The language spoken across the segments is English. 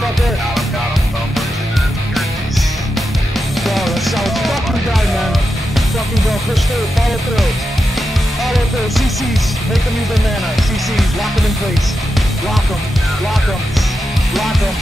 motherfucker. Bro, let's go. Fucking guy, man. Fucking go. Push through. Follow through. Follow through. CC's. Make them use their mana. CC's. Lock them in place. Lock them. Lock them. Lock them.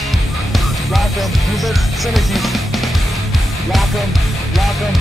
Lock them. Use their synergies. Lock them. Lock them.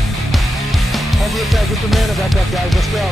Heavy attack. Get the mana back up, guys. Let's go.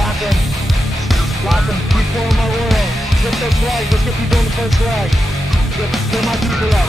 Lock them. Lock them. Keep pulling my roll. Get those flags. Let's get people on the first flag. Get, get.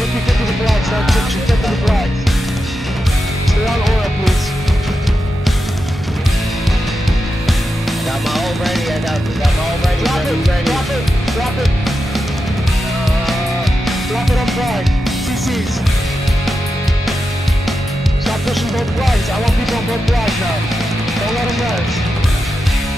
50 50 the not 50 50 the please. Got my ready. I got, my ready. Drop it, drop it, drop it. Uh, drop it on. CCs. Pushing both. I want people on both now. Don't let them res.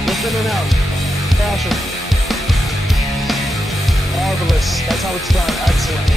Lift in and out. Fashion. Marvelous. That's how it's done. Excellent.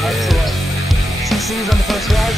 Excellent. CCs on the first flag.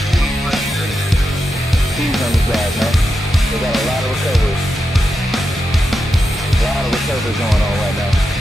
He's on the drive, man. They got a lot of recovery. A lot of recovery going on right now.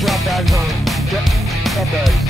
Drop bags on. Drop, drop bags.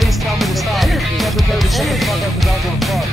Please tell me to stop. Tell to shut the fuck up because gonna fuck.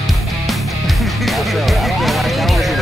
I feel, I feel like I was a